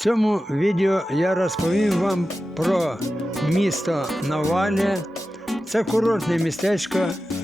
цьому відео я розповім вам про місто Навалія. Це курортне містечко,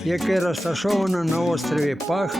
яке розташовано на острові Пах,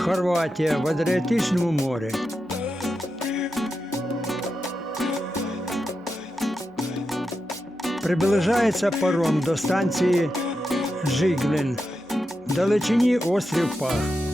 Хорватія в Адріатичному морі. Приближається паром до станції Жиглін. В далечині острів Пах.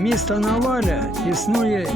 Місто Наваля існує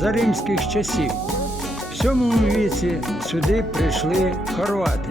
за римських часів. В сьомому віці сюди прийшли хорвати.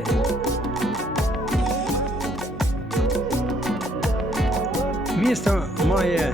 Місто має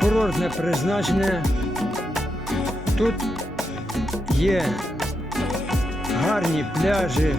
курортне призначення. Тут є гарні пляжі.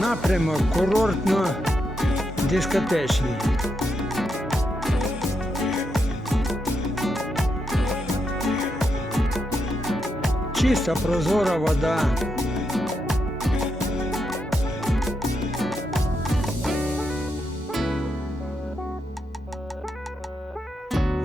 Напрямок курортно-дискотечний. Чиста прозора вода.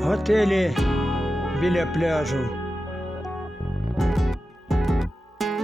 Готелі біля пляжу.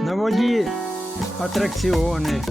На воді атракціони.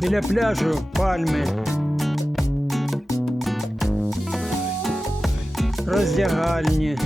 Біля пляжу пальми. Роздягальні.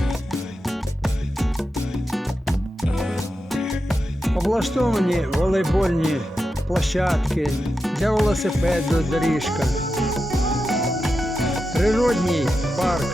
Облаштовані волейбольні площадки для велосипеду доріжка. Природній парк.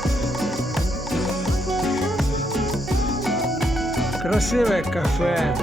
Красиве кафе.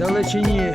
Далечині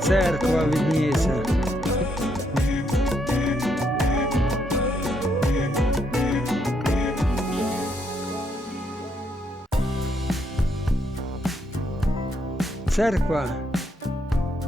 церква відніється. Церква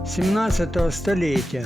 17 століття.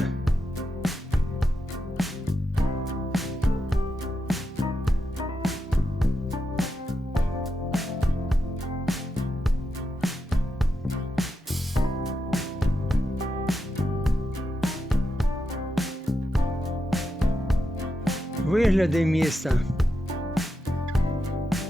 Вигляди міста.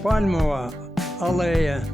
Пальмова алея.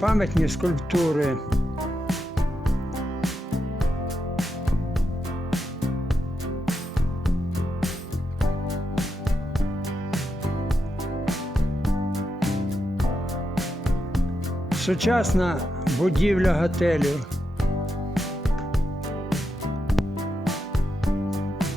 Пам'ятні скульптури. Сучасна будівля готелю.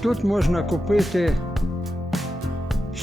Тут можна купити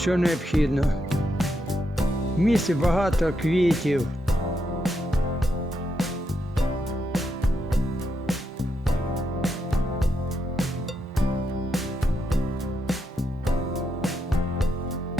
що необхідно. В місті багато квітів.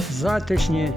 Затишні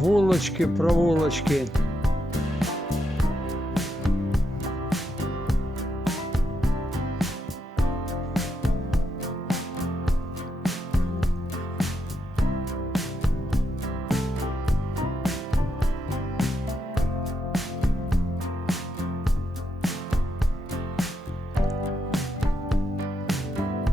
вулочки, провулочки.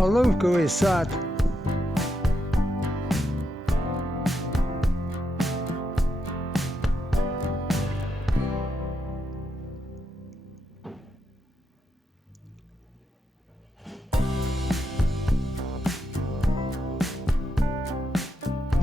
Оливковий сад.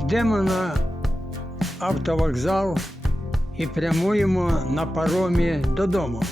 Йдемо на автовокзал і прямуємо на паромі додому.